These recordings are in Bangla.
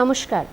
নমস্কার।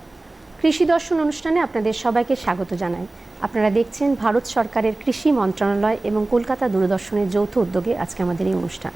কৃষি দর্শন অনুষ্ঠানে আপনাদের সবাইকে স্বাগত জানাই। আপনারা দেখছেন ভারত সরকারের কৃষি মন্ত্রণালয় এবং কলকাতা দূরদর্শনের যৌথ উদ্যোগে আজকে আমাদের এই অনুষ্ঠান।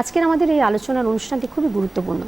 আজকের আমাদের এই আলোচনার অনুষ্ঠানটি খুবই গুরুত্বপূর্ণ।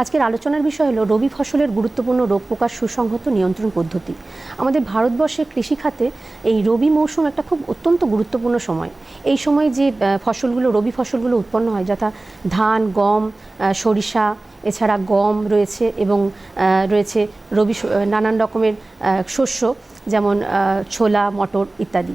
আজকের আলোচনার বিষয় হলো রবি ফসলের গুরুত্বপূর্ণ রোগ পোকার সুসংহত নিয়ন্ত্রণ পদ্ধতি। আমাদের ভারতবর্ষের কৃষিখাতে এই রবি মৌসুম একটা খুব অত্যন্ত গুরুত্বপূর্ণ সময়। এই সময় যে ফসলগুলো, রবি ফসলগুলো উৎপন্ন হয়, যথা ধান, গম সরিষা এছাড়া গম রয়েছে এবং রয়েছে রবি নানান রকমের শস্য যেমন ছোলা, মটর ইত্যাদি।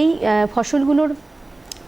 এই ফসলগুলোর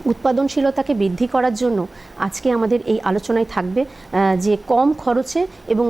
উৎপাদনশীলতাকে বৃদ্ধি করার জন্য আজকে আমাদের এই আলোচনায় থাকবে যে কম খরচে এবং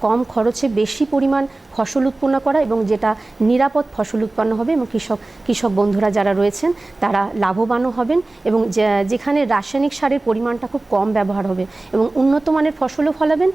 কম খরচে বেশি পরিমাণ ফসল উৎপন্ন করা এবং যেটা নিরাপদ ফসল উৎপন্ন হবে এবং কৃষক কৃষক বন্ধুরা যারা রয়েছেন তারা লাভবানও হবেন এবং যেখানে রাসায়নিক সারের পরিমাণটা খুব কম ব্যবহার হবে এবং উন্নত মানের ফসলও ফলাবেন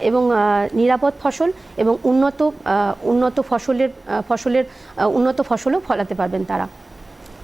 এবং নিরাপদ ফসল এবং উন্নত উন্নত ফসলের ফসলের উন্নত ফসলও ফলাতে পারবেন তারা।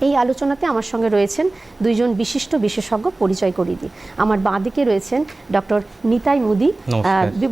এই আলোচনাতে আমার সঙ্গে রয়েছেন দুইজন বিশিষ্ট বিশেষজ্ঞ পরিচয় করিয়ে দিই। আমার বাঁদিকে রয়েছেন ডক্টর নিতাই মুদি।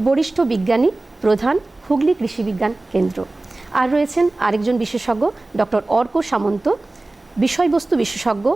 বরিষ্ঠ বিজ্ঞানী প্রধান হুগলি কৃষি বিজ্ঞান কেন্দ্র। আর রয়েছেন আরেকজন বিশেষজ্ঞ ডক্টর অর্ক সামন্ত বিষয়বস্তু বিশেষজ্ঞ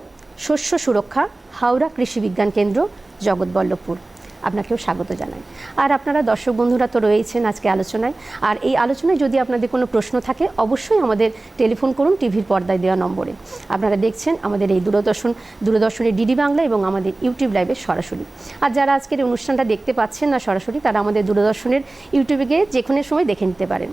শস্য সুরক্ষা হাওড়া কৃষি বিজ্ঞান কেন্দ্র জগৎবল্লভপুর। আপনাকেও স্বাগত জানাই। আর আপনারা দর্শক বন্ধুরা তো রয়েছেন আজকে আলোচনায়। আর এই আলোচনায় যদি আপনাদের কোনো প্রশ্ন থাকে, অবশ্যই আমাদের টেলিফোন করুন টিভির পর্দায় দেওয়া নম্বরে। আপনারা দেখছেন আমাদের এই দূরদর্শন, দূরদর্শনের ডিডি বাংলা এবং আমাদের ইউটিউব লাইভে সরাসরি। আর যারা আজকের অনুষ্ঠানটা দেখতে পাচ্ছেন না সরাসরি, তারা আমাদের দূরদর্শনের ইউটিউবে গিয়ে যে কোনো সময় দেখে নিতে পারেন।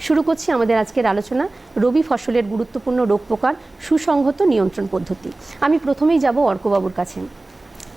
শুরু করছি আমাদের আজকের আলোচনা, রবি ফসলের গুরুত্বপূর্ণ রোগ পোকার সুসংহত নিয়ন্ত্রণ পদ্ধতি। আমি প্রথমেই যাব অর্কবাবুর কাছে।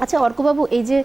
আচ্ছা অর্কবাবু এই যে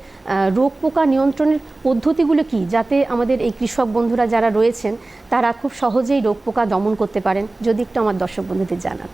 রোগ পোকা নিয়ন্ত্রণের পদ্ধতিগুলো কি যাতে আমাদের এই কৃষক বন্ধুরা যারা রয়েছেন তারা খুব সহজেই রোগ পোকা দমন করতে পারেন? যদি একটু আমার দর্শক বন্ধুদের জানান।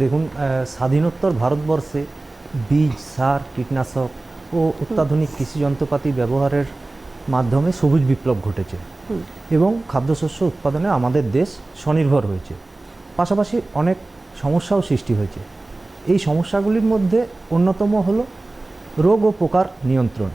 দেখুন স্বাধীনোত্তর ভারতবর্ষে বীজ সার কীটনাশক ও অত্যাধুনিক কৃষি যন্ত্রপাতি ব্যবহারের মাধ্যমে সবুজ বিপ্লব ঘটেছে এবং খাদ্যশস্য উৎপাদনে আমাদের দেশ স্বনির্ভর হয়েছে। পাশাপাশি অনেক সমস্যাও সৃষ্টি হয়েছে। এই সমস্যাগুলির মধ্যে অন্যতম হলো রোগ ও পোকার নিয়ন্ত্রণ।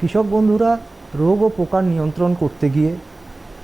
কৃষক বন্ধুরা রোগ ও পোকার নিয়ন্ত্রণ করতে গিয়ে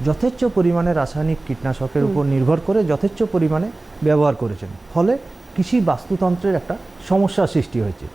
যথেচ্ছ পরিমাণে রাসায়নিক কীটনাশকের উপর নির্ভর করে যথেচ্ছ পরিমাণে ব্যবহার করেছেন। ফলে কৃষি বাস্তুতন্ত্রের একটা সমস্যার সৃষ্টি হয়েছে।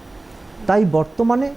তাই বর্তমানে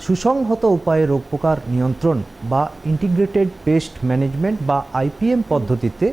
সুসংহত উপায়ে রোগ পোকার নিয়ন্ত্রণ বা ইন্টিগ্রেটেড পেস্ট ম্যানেজমেন্ট বা আইপিএম পদ্ধতিতে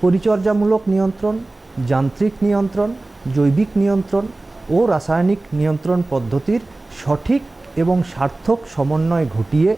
পরিচর্যামূলক নিয়ন্ত্রণ যান্ত্রিক নিয়ন্ত্রণ জৈবিক নিয়ন্ত্রণ ও রাসায়নিক নিয়ন্ত্রণ পদ্ধতির সঠিক এবং সার্থক সমন্বয় ঘটিয়ে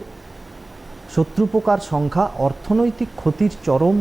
শত্রু পোকার সংখ্যা অর্থনৈতিক ক্ষতির চরম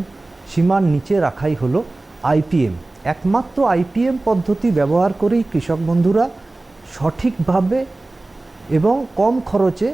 সীমার নিচে রাখাই হলো আইপিএম একমাত্র আইপিএম পদ্ধতি ব্যবহার করেই কৃষক বন্ধুরা সঠিকভাবে এবং কম খরচে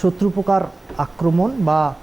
শত্রু পোকার আক্রমণ বা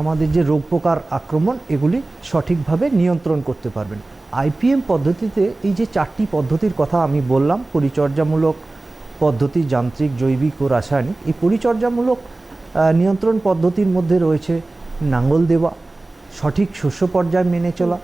আমাদের যে রোগ পোকার আক্রমণ, এগুলি সঠিকভাবে নিয়ন্ত্রণ করতে পারবেন। আইপিএম পদ্ধতিতে এই যে চারটি পদ্ধতির কথা আমি বললাম, পরিচর্যামূলক পদ্ধতি, যান্ত্রিক, জৈবিক ও রাসায়নিক এই পরিচর্যামূলক নিয়ন্ত্রণ পদ্ধতির মধ্যে রয়েছে নাঙ্গল দেওয়া, সঠিক শস্য পর্যায় মেনে চলা,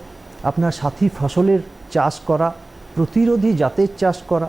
আপনার সাথী ফসলের চাষ করা, প্রতিরোধী জাতের চাষ করা,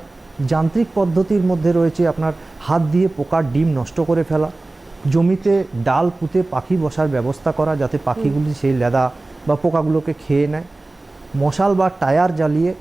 যান্ত্রিক পদ্ধতির মধ্যে রয়েছে আপনার হাত দিয়ে পোকার ডিম নষ্ট করে ফেলা, জমিতে ডাল পুঁতে পাখি বসার ব্যবস্থা করা যাতে পাখিগুলি সেই লেদা বা পোকাগুলোকে খেয়ে নেয়, মশাল বা টায়ার জ্বালিয়ে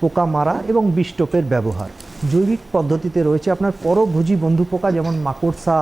পোকা মারা এবং বিষ্টপের ব্যবহার। জৈবিক পদ্ধতিতে রয়েছে আপনার পরভোজী বন্ধু পোকা যেমন মাকড়সা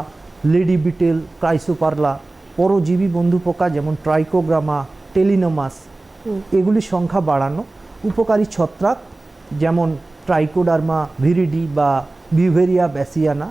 লেডি বিটেল ক্রাইসোপারলা পরজীবী বন্ধু পোকা যেমন ট্রাইকোগ্রামা টেলিনোমাস। এগুলির সংখ্যা বাড়ানো। উপকারী ছত্রাক যেমন ট্রাইকোডার্মা ভিরিডি বা বিউভেরিয়া ব্যাসিয়ানা।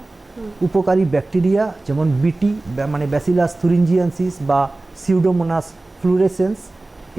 উপকারী ব্যাকটেরিয়া যেমন বিটি মানে ব্যাসিলাস থুরিঞ্জিয়ানসিস বা সিউডোমোনাস ফ্লুরেসেন্স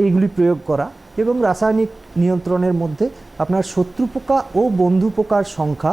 এইগুলি প্রয়োগ করা। এবং রাসায়নিক নিয়ন্ত্রণের মধ্যে আপনার শত্রু পোকা ও বন্ধু পোকার সংখ্যা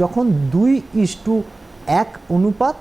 যখন দুই ইস টু এক অনুপাত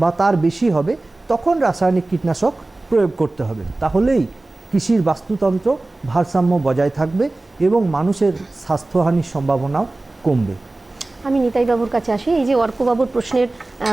বা তার বেশি হবে, তখন রাসায়নিক কীটনাশক প্রয়োগ করতে হবে। তাহলেই কৃষির বাস্তুতন্ত্র ভারসাম্য বজায় থাকবে এবং মানুষের স্বাস্থ্যহানির সম্ভাবনাও কমবে। আমি নিতাই বাবুর কাছে আসি। এই যে অর্কবাবুর প্রশ্নের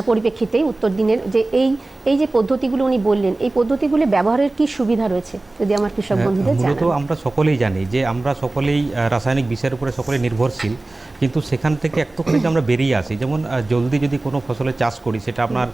পরিপ্রেক্ষিতেই উত্তর দিনের যে এই এই যে পদ্ধতিগুলো উনি বললেন এই পদ্ধতিগুলো ব্যবহারের কি সুবিধা রয়েছে? যদি আমার কৃষক হ্যাঁ, বন্ধুদের জানান। আমরা সকলেই জানি যে আমরা সকলেই রাসায়নিক বিষের উপরে সকলে নির্ভরশীল কিন্তু সেখান থেকে একটুখানি যে আমরা বেরিয়ে আসি যেমন জলদি যদি কোনো ফসলের চাষ করি সেটা আপনার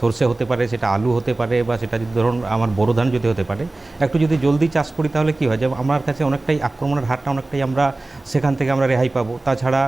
সর্ষে হতে পারে সেটা আলু হতে পারে বা সেটা যদি ধরুন আমার বোরো ধান যদি হতে পারে একটু যদি জলদি চাষ করি তাহলে কি হয়? যে আমার কাছে অনেকটাই আক্রমণের হারটা অনেকটাই আমরা সেখান থেকে আমরা রেহাই পাবো। তাছাড়া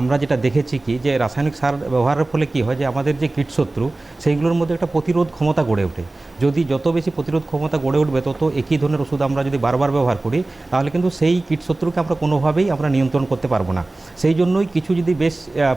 আমরা যেটা দেখেছি কি যে রাসায়নিক সার ব্যবহারের ফলে কি হয়? যে আমাদের যে কীটশত্রু সেইগুলোর মধ্যে একটা প্রতিরোধ ক্ষমতা গড়ে ওঠে। যদি যত বেশি প্রতিরোধ ক্ষমতা গড়ে উঠবে, তত একই ধরনের ওষুধ আমরা যদি বারবার ব্যবহার করি, তাহলে কিন্তু সেই কীটশত্রুকে আমরা কোনোভাবেই আমরা নিয়ন্ত্রণ করতে পারব না। সেই জন্যই কিছু যদি বেশ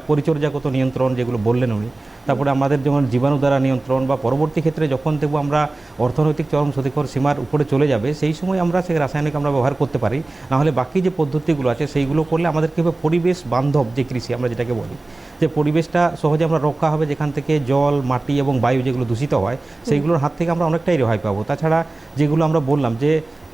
পরিচর্যাগত নিয়ন্ত্রণ যেগুলো বললেন উনি তারপরে আমাদের যেমন জীবাণু দ্বারা নিয়ন্ত্রণ বা পরবর্তী ক্ষেত্রে যখন দেখব আমরা অর্থনৈতিক চরম ক্ষতিকর সীমার উপরে চলে যাবে, সেই সময় আমরা সেই রাসায়নিক আমরা ব্যবহার করতে পারি। নাহলে বাকি যে পদ্ধতিগুলো আছে সেইগুলো করলে আমাদের কীভাবে পরিবেশ বান্ধব যে কৃষি আমরা যেটাকে বলি, যে পরিবেশটা সহজে আমরা রক্ষা হবে যেখান থেকে জল, মাটি এবং বায়ু যেগুলো দূষিত হয়, সেইগুলোর হাত থেকে আমরা অনেকটাই রেহাই পাবো। তাছাড়া যেগুলো আমরা বললাম যে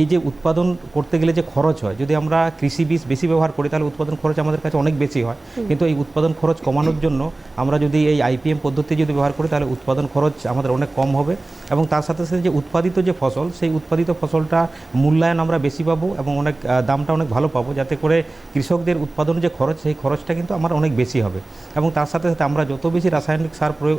এই যে উৎপাদন করতে গেলে যে খরচ হয় যদি আমরা কৃষি বীজ বেশি ব্যবহার করি তাহলে উৎপাদন খরচ আমাদের কাছে অনেক বেশি হয়। কিন্তু এই উৎপাদন খরচ কমানোর জন্য আমরা যদি এই আইপিএম পদ্ধতি যদি ব্যবহার করি তাহলে উৎপাদন খরচ আমাদের অনেক কম হবে। এবং তার সাথে সাথে যে উৎপাদিত যে ফসল সেই উৎপাদিত ফসলটা মূল্যায়ন আমরা বেশি পাবো এবং অনেক দামটা অনেক ভালো পাবো যাতে করে কৃষকদের উৎপাদন যে খরচ সেই খরচটা কিন্তু আমার অনেক বেশি হবে। এবং তার সাথে সাথে আমরা যত বেশি রাসায়নিক সার প্রয়োগ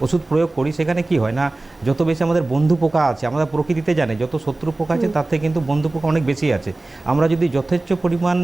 ওষুধ প্রয়োগ করি সেখানে কি হয় না যত বেশি আমাদের বন্ধু পোকা আছে আমরা প্রকৃতিতে জানে যত শত্রু পোকা আছে তার থেকে কিন্তু বন্ধু পোকা অনেক বেশি আছে। আমরা যদি যথেচ্ছ পরিমাণ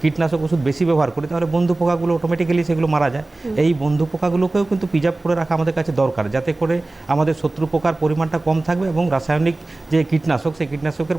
কীটনাশক ওষুধ বেশি ব্যবহার করি তাহলে বন্ধু পোকাগুলো অটোমেটিক্যালি সেগুলো মারা যায়। এই বন্ধুপোকাগুলোকেও কিন্তু প্রিজার্ভ করে রাখা আমাদের কাছে দরকার যাতে করে আমাদের শত্রু পোকার পরিমাণটা কম থাকবে এবং রাসায়নিক যে কীটনাশক সেই কীটনাশকের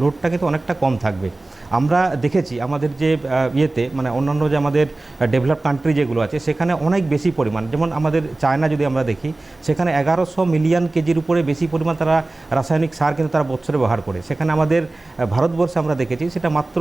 লোডটা কিন্তু অনেকটা কম থাকবে। আমরা দেখেছি আমাদের যে ইয়েতে মানে অন্যান্য যে আমাদের ডেভেলপ কান্ট্রি যেগুলো আছে সেখানে অনেক বেশি পরিমাণ যেমন আমাদের চায়না যদি আমরা দেখি সেখানে এগারোশো মিলিয়ন কেজির উপরে বেশি পরিমাণ তারা রাসায়নিক সার কিন্তু তারা বছরে ব্যবহার করে। সেখানে আমাদের ভারতবর্ষে আমরা দেখেছি সেটা মাত্র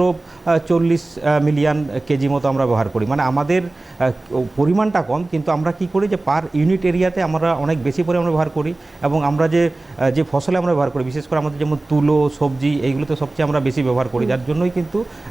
চল্লিশ মিলিয়ন কেজি মতো আমরা ব্যবহার করি। মানে আমাদের পরিমাণটা কম কিন্তু আমরা কি করি যে পার ইউনিট এরিয়াতে আমরা অনেক বেশি পরিমাণ ব্যবহার করি এবং আমরা যে যে ফসলে আমরা ব্যবহার করি বিশেষ করে আমাদের যেমন তুলো সবজি এইগুলোতে সবচেয়ে আমরা বেশি ব্যবহার করি যার জন্যই কিন্তু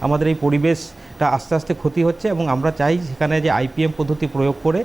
আমাদের এই পরিবেশটা আস্তে আস্তে ক্ষতি হচ্ছে এবং আমরা চাই সেখানে যে আইপিএম পদ্ধতি প্রয়োগ করে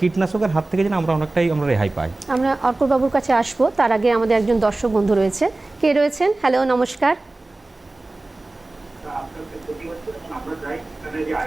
কীটনাশকের হাত থেকে যেন আমরা অনেকটাই আমরা রেহাই পাই। আমরা অর্কবাবুর কাছে আসব। তার আগে আমাদের একজন দর্শক বন্ধু রয়েছে। কে রয়েছেন? হ্যালো নমস্কার।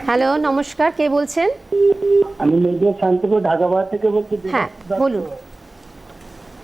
হ্যালো নমস্কার। কে বলছেন? আমি মেজর শান্তিপুর ঢাকাবাদ থেকে বলছি। হ্যাঁ বলুন।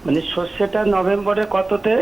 মানে সর্ষেটা নভেম্বরে কততে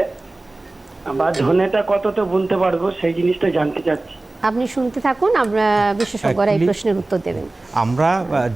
বা ধনেটা কততে বুনতে পারব সেই জিনিসটা জানতে চাচ্ছি। আপনি শুনতে থাকুন আমরা বিশেষজ্ঞরা এই প্রশ্নের উত্তর দেবেন। আমরা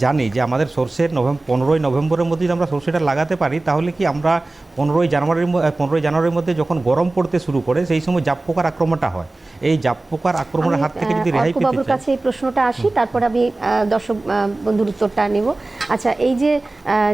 জানি যে আমাদের সর্ষের নভেম্বর পনেরোই নভেম্বরের মধ্যে যদি আমরা সর্ষেটা লাগাতে পারি তাহলে কি আমরা পনেরোই জানুয়ারির পনেরোই জানুয়ারির মধ্যে যখন গরম পড়তে শুরু করে সেই সময় জাপ পোকার আক্রমণটা হয়। এই জাপ পোকার আক্রমণের হাত থেকে যদি রেহাই পেতে চাই। কাছে এই প্রশ্নটা আসি তারপর আমি দর্শক বন্ধুর উত্তরটা নেব। আচ্ছা এই যে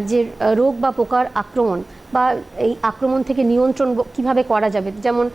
যে রোগ বা পোকার আক্রমণ বা এই আক্রমণ থেকে নিয়ন্ত্রণ কীভাবে করা যাবে? যেমন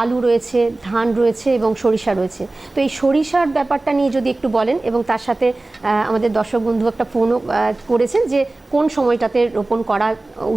আলু রয়েছে ধান রয়েছে এবং সরিষা রয়েছে। তো এই সরিষার ব্যাপারটা নিয়ে যদি একটু বলেন এবং তার সাথে আমাদের দর্শক বন্ধু একটা ফোনও করেছেন যে কোন সময়টাতে রোপণ করা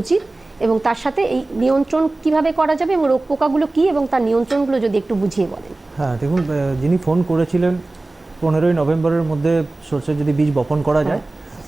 উচিত এবং তার সাথে এই নিয়ন্ত্রণ কীভাবে করা যাবে এবং রোগ পোকাগুলো কী এবং তার নিয়ন্ত্রণগুলো যদি একটু বুঝিয়ে বলেন। হ্যাঁ দেখুন যিনি ফোন করেছিলেন পনেরোই নভেম্বরের মধ্যে সর্ষে যদি বীজ বপন করা যায়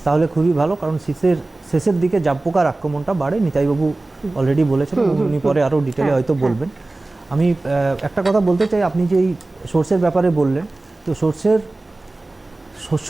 তাহলে খুবই ভালো কারণ শীতের শেষের দিকে জাব পোকার আক্রমণটা বাড়ে নিতাইবাবু অলরেডি বলেছেন উনি পরে আরও ডিটেলে হ্যাঁ, হয়তো বলবেন। আমি একটা কথা বলতে চাই, আপনি যে এই সর্ষের ব্যাপারে বললেন, তো সর্ষের শস্য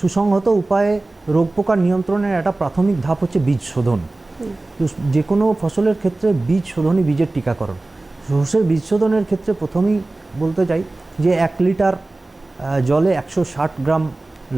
সুসংহত উপায়ে রোগ পোকার নিয়ন্ত্রণের একটা প্রাথমিক ধাপ হচ্ছে বীজ শোধন। তো যে কোনো ফসলের ক্ষেত্রে বীজ শোধনই বীজের টিকাকরণ। সর্ষের বীজ শোধনের ক্ষেত্রে প্রথমেই বলতে চাই যে এক লিটার জলে একশো ষাট গ্রাম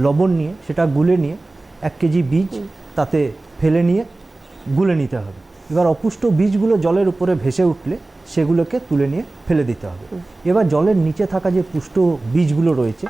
লবণ নিয়ে, সেটা গুলে নিয়ে এক কেজি বীজ তাতে ফেলে নিয়ে গুলে নিতে হবে। এবার অপুষ্ট বীজগুলো জলের উপরে ভেসে উঠলে সেগুলোকে তুলে নিয়ে ফেলে দিতে হবে। এবার জলের নিচে থাকা যে পুষ্ট বীজগুলো রয়েছে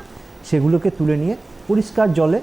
সেগুলোকে তুলে নিয়ে পরিষ্কার জলে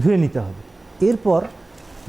ধুয়ে নিতে হবে। এরপর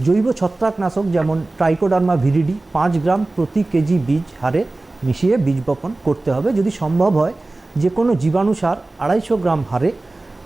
জৈব ছত্রাকনাশক যেমন ট্রাইকোডার্মা ভিরিডি পাঁচ গ্রাম প্রতি কেজি বীজ হারে মিশিয়ে বীজ বপন করতে হবে। যদি সম্ভব হয় যে কোনো জীবাণু সার আড়াইশো গ্রাম হারে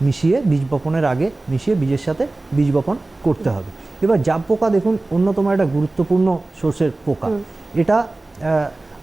মিশিয়ে বীজ বপনের আগে মিশিয়ে বীজের সাথে বীজ বপন করতে হবে। এবার জাব পোকা দেখুন অন্যতম একটা গুরুত্বপূর্ণ সোর্সের পোকা। এটা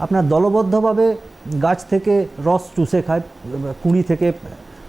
আপনার দলবদ্ধভাবে গাছ থেকে রস চুষে খায় কুঁড়ি থেকে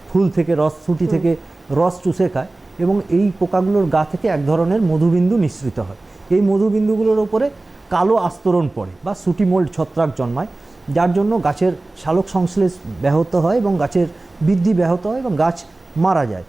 ফুল থেকে রস ছুটি থেকে রস চুষে খায় এবং এই পোকাগুলোর গা থেকে এক ধরনের মধুবিন্দু নিঃসৃত হয়। এই মধুবিন্দুগুলোর ওপরে কালো আস্তরণ পড়ে বা সুটি মোল্ড ছত্রাক জন্মায় যার জন্য গাছের শালক সংশ্লেষ ব্যাহত হয় এবং গাছের বৃদ্ধি ব্যাহত হয় এবং গাছ মারা যায়।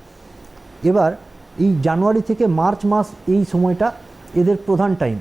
এবার এই জানুয়ারি থেকে মার্চ মাস এই সময়টা এদের প্রধান টাইম।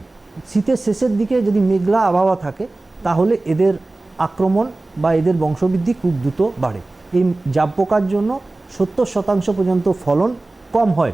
শীতের শেষের দিকে যদি মেঘলা আবহাওয়া থাকে তাহলে এদের আক্রমণ বা এদের বংশবৃদ্ধি খুব দ্রুত বাড়ে। এই জাব পোকার জন্য সত্তর শতাংশ পর্যন্ত ফলন কম হয়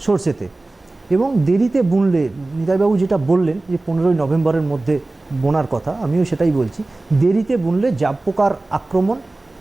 সর্ষেতে। এবং দেরিতে বুনলে নিতাইবাবু যেটা বললেন যে পনেরোই নভেম্বরের মধ্যে বোনার কথা আমিও সেটাই বলছি দেরিতে বুনলে জাব পোকার আক্রমণ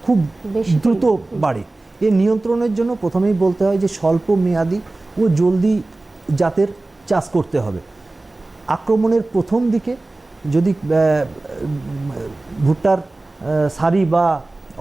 খুব বেশি দ্রুত বাড়ে। এর নিয়ন্ত্রণের জন্য প্রথমেই বলতে হয় যে স্বল্প মেয়াদি ও জলদি জাতের চাষ করতে হবে। আক্রমণের প্রথম দিকে যদি ভুট্টার সারি বা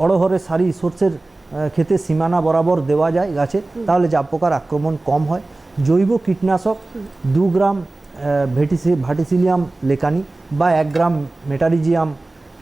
অড়হরের সারি সর্ষের ক্ষেতে সীমানা বরাবর দেওয়া যায় গাছে, তাহলে জাব পোকার আক্রমণ কম হয়। জৈব কীটনাশক দু গ্রাম ভেটিসি, ভাটিসিলিয়াম লেকানি বা এক গ্রাম মেটারিজিয়াম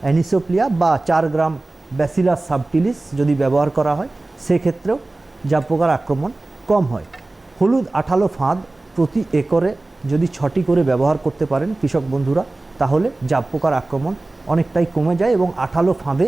অ্যানিসোপ্লিয়া বা চার গ্রাম ব্যাসিলাস সাবটিলিস যদি ব্যবহার করা হয়, সেক্ষেত্রেও জাব পোকার আক্রমণ কম হয়। হলুদ আঠালো ফাঁদ প্রতি একরে যদি ছটি করে ব্যবহার করতে পারেন কৃষক বন্ধুরা তাহলে জাব পোকার আক্রমণ অনেকটাই কমে যায় এবং আঠালো ফাঁদে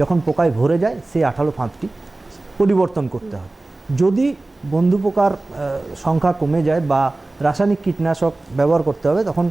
যখন পোকায় ভরে যায়, সেই আঠালো ফাঁদটি পরিবর্তন করতে হয়। যদি বন্ধু পোকার সংখ্যা কমে যায় বা রাসায়নিক কীটনাশক ব্যবহার করতে হবে, তখন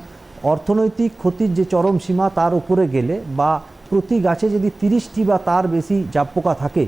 অর্থনৈতিক ক্ষতির যে চরম সীমা তার উপরে গেলে বা প্রতি গাছে যদি তিরিশটি বা তার বেশি জাব পোকা থাকে,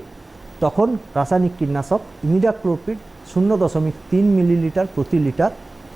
তখন রাসায়নিক কীটনাশক ইমিডাক্লোপিড শূন্য দশমিক তিন মিলিলিটার প্রতি লিটার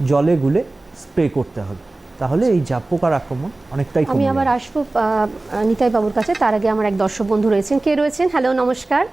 জলে গুলে স্প্রে করতে হবে। তাহলে এই জাব পোকার আক্রমণ অনেকটাই আমি আবার। আসব নিতাই বাবুর কাছে। তার আগে আমার এক দর্শক বন্ধু রয়েছেন। কে রয়েছেন? হ্যালো নমস্কার।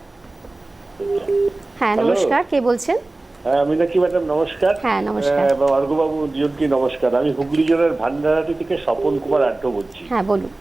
হ্যাঁ নমস্কার। কে বলছেন? হ্যাঁ ম্যাডাম নমস্কার। হ্যাঁ, নমস্কার। অর্ঘবাবু দুজনকে নমস্কার। আমি হুগলি জেলার ভান্ডারাটি থেকে স্বপন কুমার আড্ড বলছি। হ্যাঁ বলুন।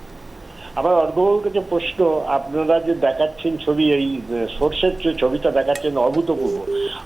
আমার অর্ঘবাবুর কাছে প্রশ্ন আপনারা যে দেখাচ্ছেন ছবি এই সর্ষের যে ছবিটা দেখাচ্ছেন অভূতপূর্ব।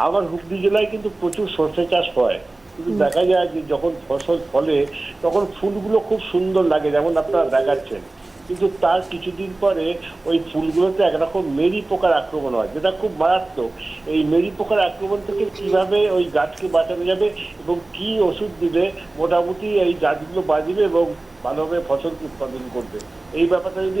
আমার হুগলি জেলায় কিন্তু প্রচুর সর্ষে চাষ হয়। কিন্তু দেখা যায় যে যখন ফসল ফলে, তখন ফুলগুলো খুব সুন্দর লাগে, যেমন আপনারা দেখাচ্ছেন। কিন্তু তার কিছুদিন পরে ওই ফুলগুলোতে একরকম মেরি পোকার আক্রমণ হয়, যেটা খুব মারাত্মক। এই মেরি পোকার আক্রমণ থেকে কীভাবে ওই গাছকে বাঁচানো যাবে এবং কি ওষুধ দিলে মোটামুটি এই গাছগুলো বাঁচবে এবং ভালোভাবে ফসল উৎপাদন করবে। এই ব্যাপারটা যদি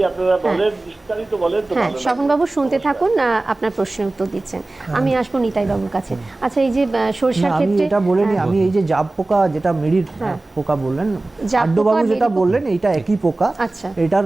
আপনারা বলেন বিস্তারিত বলেন তো হ্যাঁ লাগবে। শুনতে থাকুন আপনার প্রশ্নের উত্তর দিচ্ছেন। আমি আসব নিতাই বাবুর কাছে। আচ্ছা এই যে সরষার আমি ক্ষেত্রে এটা বলিনি হ্যাঁ, আমি এই যে জাব পোকা যেটা মেরির হ্যাঁ। পোকা বললেন জাব আড্ডবাবু পোকা, যেটা বললেন এইটা একই পোকা। আচ্ছা। এটার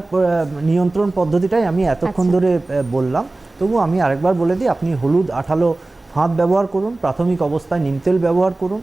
নিয়ন্ত্রণ পদ্ধতিটাই আমি এতক্ষণ আচ্ছা। ধরে বললাম। তবু আমি আরেকবার বলে দিই আপনি হলুদ আঠালো ফাঁদ ব্যবহার করুন প্রাথমিক অবস্থায় নিম তেল ব্যবহার করুন।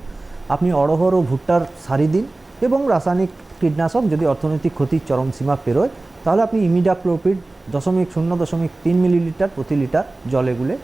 আপনি অড়হর ও ভুট্টার সারি দিন এবং রাসায়নিক কীটনাশক যদি অর্থনৈতিক ক্ষতির চরম সীমা পেরোয় তাহলে আপনি ইমিডাক্লোপিড দশমিক শূন্য দশমিক তিন মিলিলিটার প্রতি লিটার জলে গুলে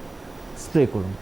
স্প্রে করুন।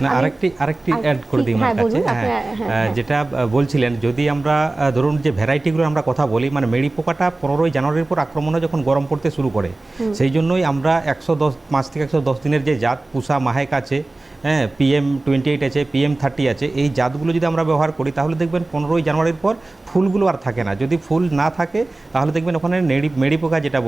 না আরেকটি আরেকটি অ্যাড করে দিই হ্যাঁ, আমার কাছে হ্যাঁ হ্যাঁ, আহ, হ্যাঁ। যেটা বলছিলেন যদি আমরা ধরুন যে ভ্যারাইটিগুলো আমরা কথা বলি মানে মেরি পোকাটা পনেরোই জানুয়ারির পর আক্রমণ হয় যখন গরম পড়তে শুরু করে। সেই জন্যই আমরা একশো দশ পাঁচ থেকে একশো দশ দিনের যে জাত পুষা মাহেক আছে হ্যাঁ পিএম টোয়েন্টি এইট আছে পিএম থার্টি আছে, এই জাতগুলো যদি আমরা ব্যবহার করি, তাহলে দেখবেন পনেরোই জানুয়ারির পর ফুলগুলো আর থাকে না। যদি ফুল না থাকে, তাহলে দেখবেন ওখানে নেড়ি মেরি পোকা যেটা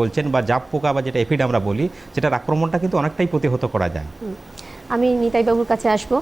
বলছেন বা জাপ পোকা বা যেটা এফিড আমরা বলি সেটার আক্রমণটা কিন্তু অনেকটাই প্রতিহত করা যায়। আমি নিতাই বাবুর কাছে আসব।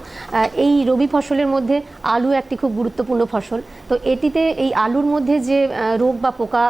এই রবি ফসলের মধ্যে আলু একটি খুব গুরুত্বপূর্ণ ফসল। তো এটিতে এই আলুর মধ্যে যে রোগ বা পোকা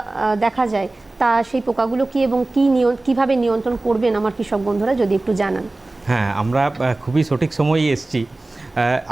দেখা যায়, তা সেই পোকাগুলো কি এবং কি নিয়ন, কীভাবে নিয়ন্ত্রণ করবেন আমার কৃষক বন্ধুরা যদি একটু জানান। হ্যাঁ আমরা খুবই সঠিক সময়ই এসছি।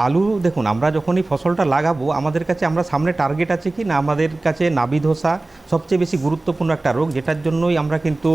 আলু, দেখুন, আমরা যখনই ফসলটা লাগাবো, আমাদের কাছে, আমরা সামনে টার্গেট আছে কি না? আমাদের কাছে নাবি ধসা সবচেয়ে বেশি গুরুত্বপূর্ণ একটা রোগ, যেটার জন্যই আমরা কিন্তু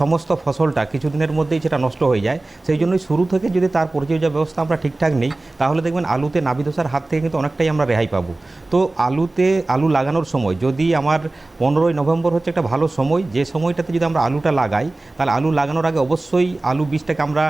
সমস্ত ফসলটা কিছুদিনের মধ্যেই সেটা নষ্ট হয়ে যায়। সেই জন্যই শুরু থেকে যদি তার পরিচর্যা ব্যবস্থা আমরা ঠিকঠাক নেই, তাহলে দেখবেন আলুতে নাবি ধসার হাত থেকে কিন্তু অনেকটাই আমরা রেহাই পাবো। তো আলুতে আলু লাগানোর সময়, যদি আমার পনেরোই নভেম্বর হচ্ছে একটা ভালো সময়, যে সময়টাতে যদি আমরা আলুটা লাগাই, তাহলে আলু লাগানোর আগে অবশ্যই আলু বীজটাকে আমরা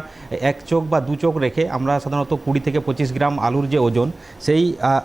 এক চোখ বা দু চোখ রেখে আমরা সাধারণত কুড়ি থেকে পঁচিশ গ্রাম আলুর যে ওজন, সেই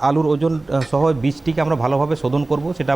আলুর ওজন সহ বীজটিকে আমরা ভালোভাবে শোধন করব। সেটা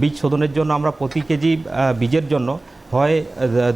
বীজ শোধনের জন্য আমরা প্রতি কেজি বীজের জন্য হয়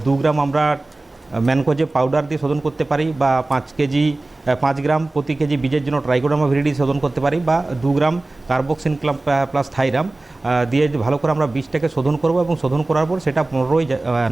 দু গ্রাম আমরা ম্যানকোজে পাউডার দিয়ে শোধন করতে পারি বা পাঁচ কেজি পাঁচ গ্রাম প্রতি কেজি বীজের জন্য ট্রাইকোডামা ভিরিডি শোধন করতে পারি বা দু গ্রাম কার্বক্সিন প্লাস থাইরাম দিয়ে ভালো করে আমরা বীজটাকে শোধন করব এবং শোধন করার পর সেটা পনেরোই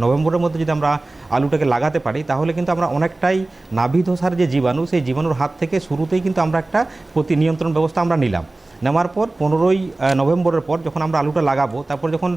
নভেম্বরের মধ্যে যদি আমরা আলুটাকে লাগাতে পারি, তাহলে কিন্তু আমরা অনেকটাই নাভি ধসার যে জীবাণু, সেই জীবাণুর হাত থেকে শুরুতেই কিন্তু আমরা একটা প্রতি নিয়ন্ত্রণ ব্যবস্থা আমরা নিলাম। নেওয়ার পর পনেরোই নভেম্বরের পর যখন আমরা আলুটা লাগাবো, তারপর যখন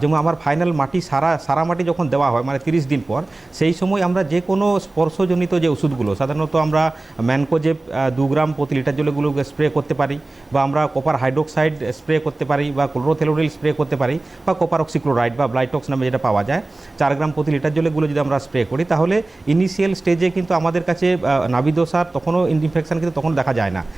যেমন আমার ফাইনাল মাটি, সারা সারা মাটি যখন দেওয়া হয় মানে তিরিশ দিন পর, সেই সময় আমরা যে কোনো স্পর্শজনিত যে ওষুধগুলো, সাধারণত আমরা ম্যানকোজেব দু গ্রাম প্রতি লিটার জলগুলো স্প্রে করতে পারি, বা আমরা কপার হাইড্রোক্সাইড স্প্রে করতে পারি, বা ক্লোরোথেলোরিল স্প্রে করতে পারি, বা কপার অক্সিক্লোরাইড বা ব্লাইটক্স নামে যেটা পাওয়া যায়, চার গ্রাম প্রতি লিটার জলেগুলো যদি আমরা স্প্রে করি, তাহলে ইনিশিয়াল স্টেজে কিন্তু আমাদের কাছে নাভিদোষার তখনও ইনফেকশন কিন্তু তখন দেখা যায় না।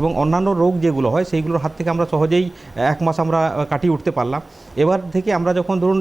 এবং অন্যান্য রোগ যেগুলো হয়, সেইগুলোর হাত থেকে আমরা সহজেই এক মাস আমরা কাটিয়ে উঠতে পারলাম। এবার থেকে আমরা যখন ধরুন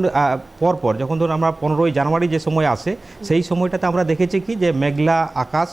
পরপর পর পর যখন ধরুন আমরা পনেরোই জানুয়ারি যে সময় আসে, সেই সময়টাতে আমরা দেখেছি কি যে মেঘলা আকাশ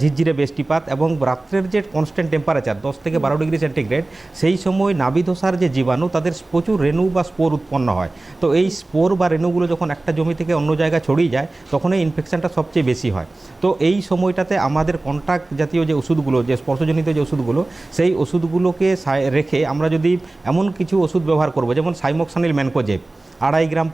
ঝিরঝিরে বৃষ্টিপাত এবং রাত্রের যে কনস্ট্যান্ট টেম্পারেচার দশ থেকে বারো ডিগ্রি সেন্টিগ্রেড সেই সময় নাবিধসার যে জীবাণু তাদের প্রচুর রেণু বা স্পোর উৎপন্ন হয়। তো এই স্পোর বা রেণুগুলো যখন একটা জমি থেকে অন্য জায়গায় ছড়িয়ে যায় তখন এই ইনফেকশনটা সবচেয়ে বেশি হয়। তো এই সময়টাতে আমাদের কন্ট্যাক্ট জাতীয় যে ওষুধগুলো যে স্পর্শজনিত যে ওষুধগুলো সেই ওষুধগুলোকে রেখে আমরা যদি এমন কিছু ওষুধ ব্যবহার করব যেমন সাইমোক্সানিল ম্যানকোজেব আড়াই গ্রাম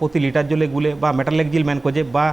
প্রতি লিটার জলে গুলে বা মেটালেকজিল ম্যানকোজেব বা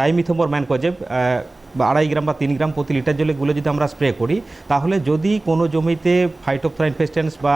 ডাইমিথোমোর ম্যানকোজেব বা আড়াই গ্রাম বা তিন গ্রাম প্রতি লিটার জলে গুলে যদি আমরা স্প্রে করি, তাহলে যদি কোনো জমিতে ফাইটোপথরা ইনফেস্টেন্স বা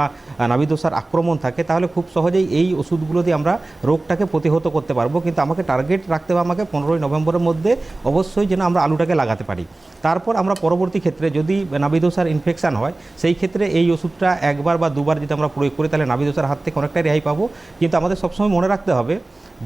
নাবিদোসার আক্রমণ থাকে, তাহলে খুব সহজেই এই ওষুধগুলো দিয়ে আমরা রোগটাকে প্রতিহত করতে পারব। কিন্তু আমাকে টার্গেট রাখতে হবে আমাকে পনেরোই নভেম্বরের মধ্যে অবশ্যই যেন আমরা আলুটাকে লাগাতে পারি। তারপর আমরা পরবর্তী ক্ষেত্রে যদি নাবিদোসার ইনফেকশন হয়, সেই ক্ষেত্রে এই ওষুধটা একবার বা দুবার যদি আমরা প্রয়োগ করি, তাহলে নাবিদোসার হাত থেকে অনেকটাই রেহাই পাবো। কিন্তু আমাদের সবসময় মনে রাখতে হবে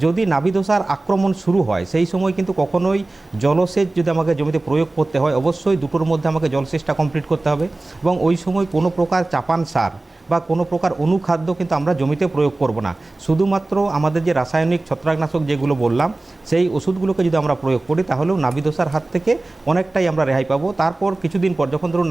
যদি নাবিদোষার আক্রমণ শুরু হয়, সেই সময় কিন্তু কখনোই জলসেচ যদি আমাকে জমিতে প্রয়োগ করতে হয়, অবশ্যই দুটোর মধ্যে আমাকে জলসেচটা কমপ্লিট করতে হবে এবং ওই সময় কোনো প্রকার চাপান সার বা কোনো প্রকার অনুখাদ্য কিন্তু আমরা জমিতে প্রয়োগ করব না। শুধুমাত্র আমাদের যে রাসায়নিক ছত্রাকনাশক যেগুলো বললাম, সেই ওষুধগুলোকে যদি আমরা প্রয়োগ করি, তাহলেও নাবিদোসার হাত থেকে অনেকটাই আমরা রেহাই পাবো। তারপর কিছুদিন পর যখন ধরুন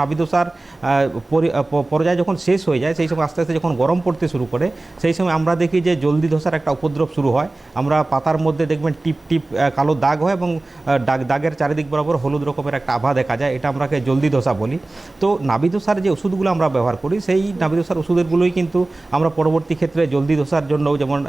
প- পর্যায়ে যখন শেষ হয়ে যায়, সেই সময় আস্তে আস্তে যখন গরম পড়তে শুরু করে, সেই সময় আমরা দেখি যে জলদি ধসার একটা উপদ্রব শুরু হয়। আমরা পাতার মধ্যে দেখবেন টিপ টিপ কালো দাগ হয় এবং দাগ, দাগের চারিদিক বরাবর হলুদ রকমের একটা আভা দেখা যায়। এটা আমরাকে জলদি ধসা বলি। তো নাবিদোসার যে ওষুধগুলো আমরা ব্যবহার করি, সেই নাবিদোসার ওষুধেরগুলোই কিন্তু আমরা পরবর্তী ক্ষেত্রে জলদি ধসার জন্য যেমন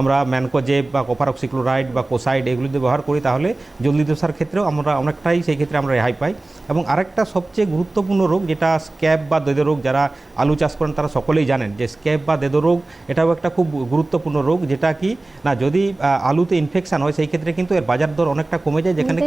আমরা ম্যানকোজেব বা কপারক্সিক্লোরাইড বা কোসাইড এগুলো যদি ব্যবহার করি তাহলে জলদি ধসার ক্ষেত্রেও আমরা অনেকটাই সেই ক্ষেত্রে আমরা রেহাই পাই। এবং আরেকটা সবচেয়ে গুরুত্বপূর্ণ রোগ যেটা স্ক্যাব বা দেদো রোগ যারা আলু চাষ করেন তারা সকলেই জানেন যে স্ক্যাব বা দেদো রোগ এটাও একটা খুব গুরুত্বপূর্ণ রোগ যেটা কি না যদি আলুতে ইনফেকশন হয় সেই ক্ষেত্রে কিন্তু এর বাজার দর অনেকটা কমে যায় যেখানে।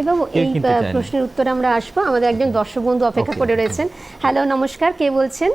প্রশ্নের উত্তরে আমরা আসব। আমাদের একজন দর্শক বন্ধু অপেক্ষা করে রয়েছেন। হ্যালো নমস্কার। কে বলছেন?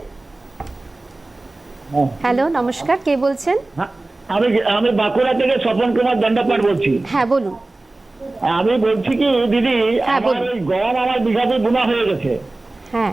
হ্যালো নমস্কার কে বলছেন? হ্যাঁ, আমি আমি বাঁকুড়া থেকে স্বপন কুমার দণ্ডপাট বলছি। হ্যাঁ বলুন। আমি বলছি কি দিদি হ্যাঁ, আমার। ওই গম আমার বিঘাতে বোনা হয়ে গেছে। হ্যাঁ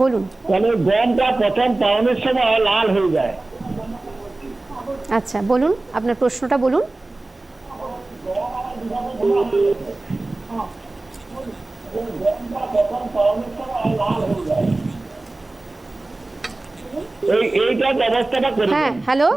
বলুন। তাহলে গমটা প্রথম পাওনের সময় লাল হয়ে যায়। আচ্ছা বলুন আপনার প্রশ্নটা বলুন। হ্যাঁ দিন। হ্যালো?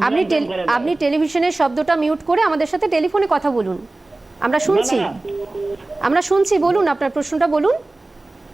আপনি। আপনি টেলিভিশনের শব্দটা মিউট করে আমাদের সাথে টেলিফোনে কথা বলুন। আমরা শুনছি। আমরা শুনছি বলুন আপনার প্রশ্নটা বলুন।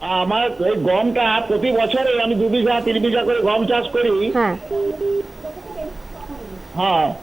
আমার এই গমটা প্রতি বছরে আমি দু বিঘা তিন বিঘা করে গম চাষ করি। হ্যাঁ। হ্যাঁ।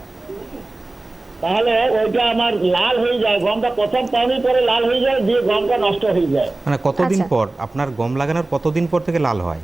তাহলে ওইটা আমার লাল হয়ে যায়। গমটা প্রথম পাওনির পরে লাল হয়ে যায় দিয়ে গমটা নষ্ট হয়ে যায়। মানে কতদিন আচ্ছা। পর? আপনার গম লাগানোর কতদিন পর থেকে লাল হয়?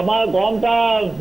আমার গমটা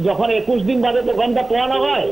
যখন একুশ দিন বাদে তো গমটা পোয়ানো হয়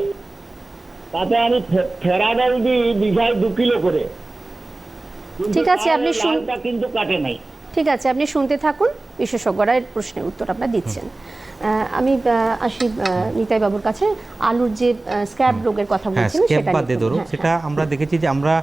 তাতে আমি ফেরা ডাল দিই বিঘায় দু কিলো করে। ঠিক আছে, আপনি কিন্তু কাটে নাই। ঠিক আছে আপনি শুনতে থাকুন বিশেষজ্ঞরা এর প্রশ্নের উত্তর আপনার দিচ্ছেন। আমি আসি নিতাই বাবুর কাছে। আলুর যে স্ক্যাব রোগের কথা হ্যাঁ বলছিলেন সেটা বা নিয়ে দেদরোগ হ্যাঁ, সেটা আমরা দেখেছি যে আমরা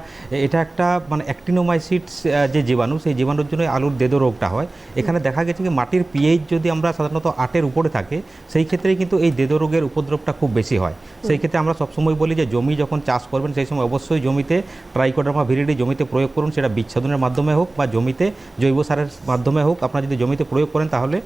এটা একটা মানে অ্যাক্টিনোমাইসিটস যে জীবাণু সেই জীবাণুর জন্য আলুর দেদো রোগটা হয়। এখানে দেখা গেছে যে মাটির পিএইচ যদি আমরা সাধারণত আটের উপরে থাকে সেই ক্ষেত্রে কিন্তু এই দেদো রোগের উপদ্রবটা খুব বেশি হয়। সেই ক্ষেত্রে আমরা সবসময় বলি যে জমি যখন চাষ করবেন সেই সময় অবশ্যই জমিতে ট্রাইকোডার্মা ভিরিডি জমিতে প্রয়োগ করুন সেটা বিচ্ছাদনের মাধ্যমে হোক বা জমিতে জৈব সারের মাধ্যমে হোক। আপনারা যদি জমিতে প্রয়োগ করেন তাহলে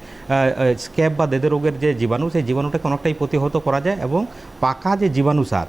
স্ক্যাব বা দেদে রোগের যে জীবাণু, সেই জীবাণুটাকে অনেকটাই প্রতিহত করা যায় এবং পাকা যে জীবাণু সার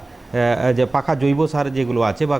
যে পাকা জৈব সার যেগুলো আছে বা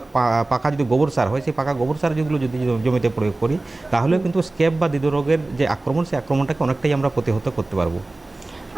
পাকা যদি গোবর সার হয়, সেই পাকা গোবর সার যেগুলো যদি জমিতে প্রয়োগ করি, তাহলে কিন্তু স্ক্যাব বা রোগের যে আক্রমণ, সেই আক্রমণটাকে অনেকটাই আমরা প্রতিহত করতে পারব।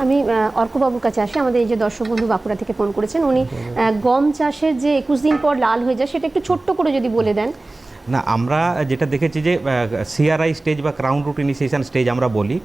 আমি অর্কবাবুর কাছে আসি, আমাদের এই যে দর্শক বন্ধু বাঁকুড়া থেকে ফোন করেছেন, উনি গম চাষের যে একুশ দিন পর লাল হয়ে যায়, সেটা একটু ছোট্ট করে যদি বলে দেন। না আমরা যেটা দেখেছি যে সিআরআই স্টেজ বা ক্রাউন রুট ইনিশিয়েশন স্টেজ আমরা বলি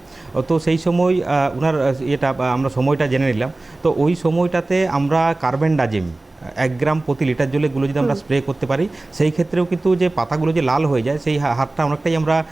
তো সেই সময় ওনার এটা আমরা সময়টা জেনে নিলাম। তো ওই সময়টাতে আমরা কার্বেন্ডাজিম এক গ্রাম প্রতি লিটার জলে গুলো যদি আমরা স্প্রে করতে পারি সেই ক্ষেত্রেও কিন্তু যে পাতাগুলো যে লাল হয়ে যায় সেই হা- হারটা অনেকটাই আমরা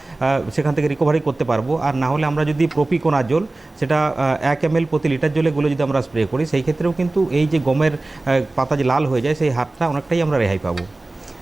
সেখান থেকে রিকভারি করতে পারব। আর না হলে আমরা যদি প্রপিকোনা জল সেটা এক এম প্রতি লিটার জলে গুলো যদি আমরা স্প্রে করি সেই ক্ষেত্রেও কিন্তু এই যে গমের পাতা যে লাল হয়ে যায় সেই হাতটা অনেকটাই আমরা রেহাই পাবো।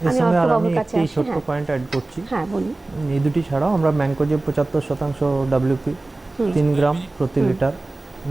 আমি আমি কাছে একটি আসি, ছোট্ট হ্যাঁ। পয়েন্ট অ্যাড করছি। হ্যাঁ বলুন। এই দুটি ছাড়াও আমরা ম্যাঙ্কোজে পঁচাত্তর শতাংশ ডাব্লিউপি তিন গ্রাম প্রতি লিটার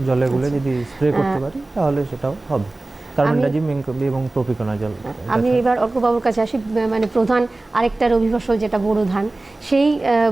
জলে গুলে আচ্ছা। যদি স্প্রে করতে পারি তাহলে সেটাও হবে। কার্বনডাজিম এবং প্রপিকোনা জল। আমি এবার অর্কবাবুর কাছে আসি মানে প্রধান আরেকটা রবি ফসল যেটা বোরো ধান। সেই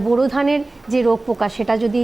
বোরো ধানের যে রোগ পোকা সেটা যদি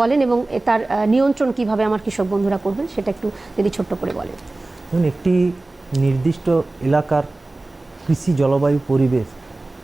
বলেন এবং তার নিয়ন্ত্রণ কীভাবে আমার কৃষক বন্ধুরা করবেন সেটা একটু যদি ছোট্ট করে বলেন। একটি নির্দিষ্ট এলাকার কৃষি জলবায়ু পরিবেশ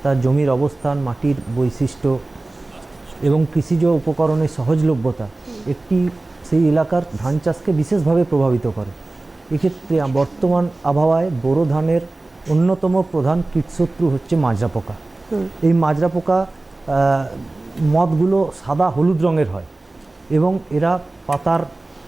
তার জমির অবস্থান মাটির বৈশিষ্ট্য এবং কৃষিজ উপকরণের সহজলভ্যতা একটি সেই এলাকার ধান চাষকে বিশেষভাবে প্রভাবিত করে। এক্ষেত্রে বর্তমান আবহাওয়ায় বোরো ধানের অন্যতম প্রধান কীটশত্রু হচ্ছে মাজরা পোকা। এই মাজরা পোকা মদগুলো সাদা হলুদ রঙের হয় এবং এরা পাতার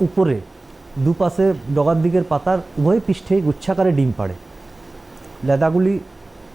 উপরে দুপাশে ডগার দিকের পাতার উভয় পৃষ্ঠে গুচ্ছাকারে ডিম পাড়ে। লেদাগুলি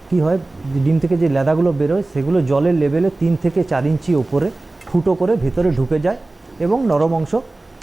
কি হয়? ডিম থেকে যে লেদাগুলো বেরোয়, সেগুলো জলের লেভেলে তিন থেকে চার ইঞ্চি ওপরে ফুটো করে ভেতরে ঢুকে যায় এবং নরম অংশ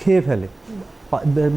খেয়ে ফেলে।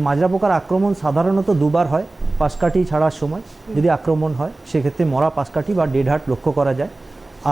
মাজরা পোকার আক্রমণ সাধারণত দুবার হয় পাশকাঠি ছাড়ার সময়। যদি আক্রমণ হয়, সেক্ষেত্রে মরা পাশকাঠি বা ডেড হার্ট লক্ষ্য করা যায়।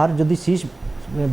আর যদি শীষ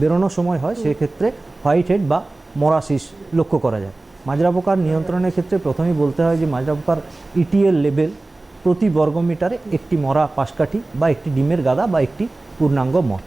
বেরোনোর সময় হয়, সেক্ষেত্রে হোয়াইট হেড বা মরা শীষ লক্ষ্য করা যায়। মাজরা পোকার নিয়ন্ত্রণের ক্ষেত্রে প্রথমেই বলতে হয় যে, মাজরা পোকার ইটিএল লেভেল প্রতি বর্গমিটারে একটি মরা পাশকাঠি বা একটি ডিমের গাদা বা একটি পূর্ণাঙ্গ মদ।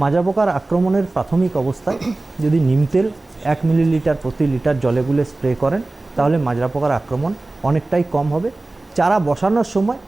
মাজরা পোকার আক্রমণের প্রাথমিক অবস্থায় যদি নিম তেল এক মিলিলিটার প্রতি লিটার জলে গুলে স্প্রে করেন, তাহলে মাজরা পোকার আক্রমণ অনেকটাই কম হবে। চারা বসানোর সময়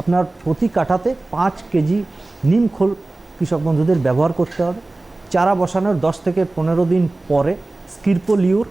আপনার প্রতি কাঠাতে পাঁচ কেজি নিম খোল কৃষক বন্ধুদের ব্যবহার করতে হবে। চারা বসানোর দশ থেকে পনেরো দিন পরে স্কিরপোলিউর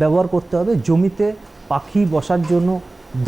ব্যবহার করতে হবে। জমিতে পাখি বসার জন্য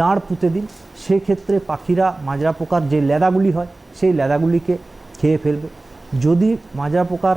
দাঁড় পুঁতে দিন। সেক্ষেত্রে পাখিরা মাজরা পোকার যে লেদাগুলি হয়, সেই লেদাগুলিকে খেয়ে ফেলবে। যদি মাজরা পোকার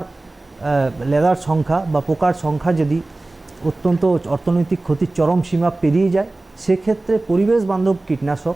লেদার সংখ্যা বা পোকার সংখ্যা যদি অত্যন্ত অর্থনৈতিক ক্ষতির চরম সীমা পেরিয়ে যায়, সেক্ষেত্রে পরিবেশ বান্ধব কীটনাশক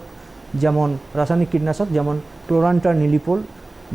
যেমন রাসায়নিক কীটনাশক যেমন ক্লোরান্টার নিলিপোল,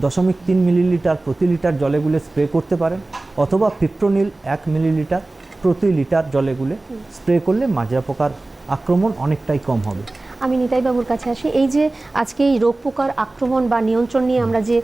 দশমিক তিন মিলিলিটার প্রতি লিটার জলে গুলে স্প্রে করতে পারেন, অথবা পিপ্রোনিল এক মিলিলিটার প্রতি লিটার জলে গুলে স্প্রে করলে মাজরা পোকার আক্রমণ অনেকটাই কম হবে। আমি নিতাইবাবুর কাছে আসি। এই যে আজকে এই রোগ পোকার আক্রমণ বা নিয়ন্ত্রণ নিয়ে আমরা যে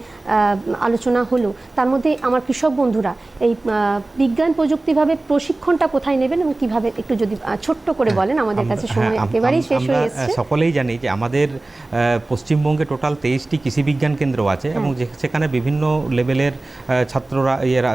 আলোচনা হলো তার মধ্যে আমার কৃষক বন্ধুরা এই বিজ্ঞান প্রযুক্তিভাবে প্রশিক্ষণটা কোথায় নেবেন এবং কীভাবে একটু যদি ছোট্ট করে বলেন আমাদের কাছে সময় হ্যাঁ, একেবারেই শেষ হয়ে সকলেই জানি যে আমাদের পশ্চিমবঙ্গে টোটাল তেইশটি কৃষি বিজ্ঞান কেন্দ্র আছে এবং যে- সেখানে বিভিন্ন লেভেলের ছাত্ররা ইয়েরা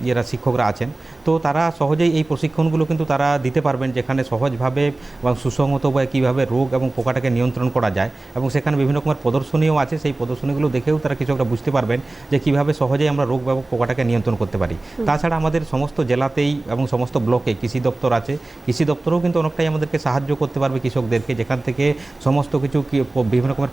ইয়েরা শিক্ষকরা আছেন। তো তারা সহজেই এই প্রশিক্ষণগুলো কিন্তু তারা দিতে পারবেন যেখানে সহজভাবে এবং সুসংহতভাবে কীভাবে রোগ এবং পোকাটাকে নিয়ন্ত্রণ করা যায় এবং সেখানে বিভিন্ন রকমের প্রদর্শনীও আছে। সেই প্রদর্শনীগুলো দেখেও তারা কৃষকরা বুঝতে পারবেন যে কীভাবে সহজেই আমরা রোগ ব্যাপক পোকাটাকে নিয়ন্ত্রণ করতে পারি। তাছাড়া আমাদের সমস্ত জেলাতেই এবং সমস্ত ব্লকে কৃষি দপ্তর আছে। কৃষি দপ্তরও কিন্তু অনেকটাই আমাদেরকে সাহায্য করতে পারবে কৃষকদেরকে। যেখান থেকে সমস্ত কিছু কি- বিভিন্ন রকমের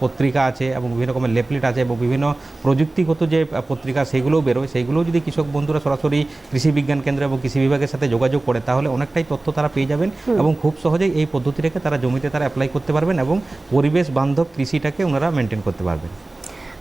পত্রিকা আছে এবং বিভিন্ন রকমের লেফলেট আছে এবং বিভিন্ন প্রযুক্তিগত যে পত্রিকা সেগুলোও বেরোয়। সেইগুলোও যদি কৃষক বন্ধুরা সরাসরি কৃষি বিজ্ঞান কেন্দ্র এবং কৃষি বিভাগের সাথে যোগাযোগ করে তাহলে অনেকটাই তথ্য তারা পেয়ে যাবেন এবং খুব সহজেই এই পদ্ধতিটাকে তারা জমিতে তারা অ্যাপ্লাই করতে পারবেন এবং পরিবেশ বান্ধব কৃষিটাকে ওনারা মেনটেন করতে পারবেন।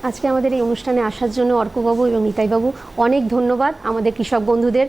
আজকে আমাদের এই অনুষ্ঠানে আসার জন্য অর্কবাবু এবং নিতাইবাবু অনেক ধন্যবাদ। আমাদের কৃষক বন্ধুদের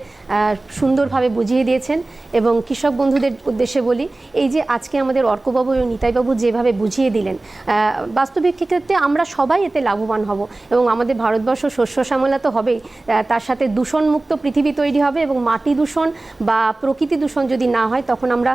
সুন্দরভাবে বুঝিয়ে দিয়েছেন এবং কৃষক বন্ধুদের উদ্দেশ্যে বলি, এই যে আজকে আমাদের অর্কবাবু এবং নিতাইবাবু যেভাবে বুঝিয়ে দিলেন বাস্তবিক ক্ষেত্রে আমরা সবাই এতে লাভবান হব এবং আমাদের ভারতবর্ষ শস্য শ্যামলা তো হবেই তার সাথে দূষণমুক্ত পৃথিবী তৈরি হবে এবং মাটি দূষণ বা প্রকৃতি দূষণ যদি না হয়, তখন আমরা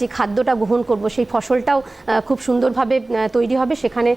যে খাদ্যটা গ্রহণ করব, সেই ফসলটাও খুব সুন্দরভাবে তৈরি হবে। সেখানে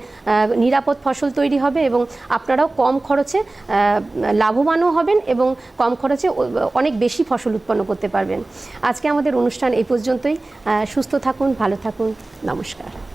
নিরাপদ ফসল তৈরি হবে। এবং আপনারাও কম খরচে লাভবানও হবেন এবং কম খরচে অনেক বেশি ফসল উৎপন্ন করতে পারবেন। আজকে আমাদের অনুষ্ঠান এই পর্যন্তই। সুস্থ থাকুন, ভালো থাকুন। নমস্কার।